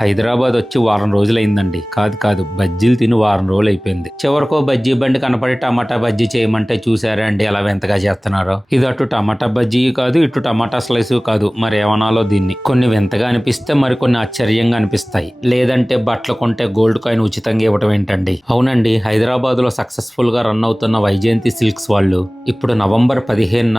హైదరాబాద్ వచ్చి వారం రోజులైందండి. కాదు కాదు బజ్జీలు తిని వారం రోజులు అయిపోయింది చివరికో బజ్జీ బండి కనపడి టమాటా బజ్జీ చేయమంటే చూసారా అండి ఎలా వింతగా చేస్తున్నారో? ఇది అటు టమాటా బజ్జీ కాదు ఇటు టమాటా స్లైస్ కాదు. మరి ఏమనాలో దీన్ని? కొన్ని వింతగా అనిపిస్తే మరి కొన్ని ఆశ్చర్యంగా అనిపిస్తాయి. లేదంటే బట్టలు కొంటే గోల్డ్ కాయిన్ ఉచితంగా ఇవ్వటం ఏంటండి? అవునండి హైదరాబాద్లో సక్సెస్ఫుల్గా రన్ అవుతున్న వైజయంతి సిల్క్స్ వాళ్ళు ఇప్పుడు నవంబర్ పదిహేనున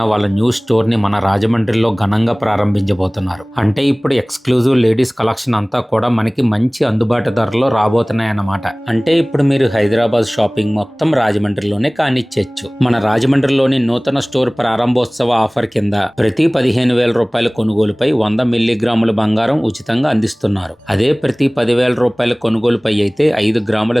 వాళ్ళ న్యూ స్టోర్ని మన రాజమండ్రిలో ఘనంగా ప్రారంభించబోతున్నారు. అంటే ఇప్పుడు ఎక్స్క్లూజివ్ లేడీస్ కలెక్షన్ అంతా కూడా మనకి మంచి అందుబాటు ధరలో రాబోతున్నాయన్నమాట. అంటే ఇప్పుడు మీరు హైదరాబాద్ షాపింగ్ మొత్తం రాజమండ్రిలోనే కానిచ్చేచ్చు. మన రాజమండ్రిలోని నూతన స్టోర్ ప్రారంభోత్సవ ఆఫర్ కింద ప్రతి పదిహేను వేల రూపాయల కొనుగోలుపై వంద మిల్లీగ్రాముల బంగారం ఉచితంగా అందిస్తున్నారు. అదే ప్రతి పదివేల రూపాయల కొనుగోలుపై అయితే ఐదు గ్రాముల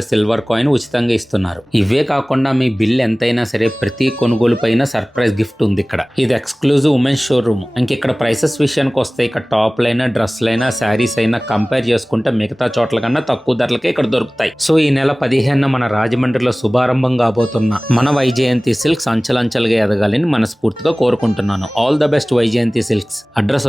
సిల్వర్ కాయిన్ ఉచితంగా ఇస్తున్నారు. ఇవే కాకుండా మీ బిల్ ఎంతైనా సరే ప్రతి కొనుగోలు పైన సర్ప్రైజ్ గిఫ్ట్ ఉంది ఇక్కడ. ఇది ఎక్స్క్లూజివ్ ఉమెన్స్ షోరూమ్. ఇంక ఇక్కడ ప్రైసెస్ విషయానికి వస్తే ఇక్కడ టాప్లైనా డ్రెస్లైనా శారీస్ అయినా కంపేర్ చేసుకుంటే మిగతా చోట్ల కన్నా తక్కువ ధరలకే ఇక్కడ దొరుకుతాయి. సో ఈ నెల పదిహేను మన రాజమండ్రిలో శుభారంభం కాబోతున్న మన వైజయంతి సిల్క్స్ అంచలంచలుగా ఎదగాలని మనస్ఫూర్తిగా కోరుకుంటున్నాను. All the best Vaijayanti Silks. Address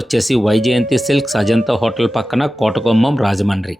వచ్చేసి వైజయంతి సిల్క్స్ అజంతా హోటల్ పక్కన కోటకొమ్మం రాజమండ్రి.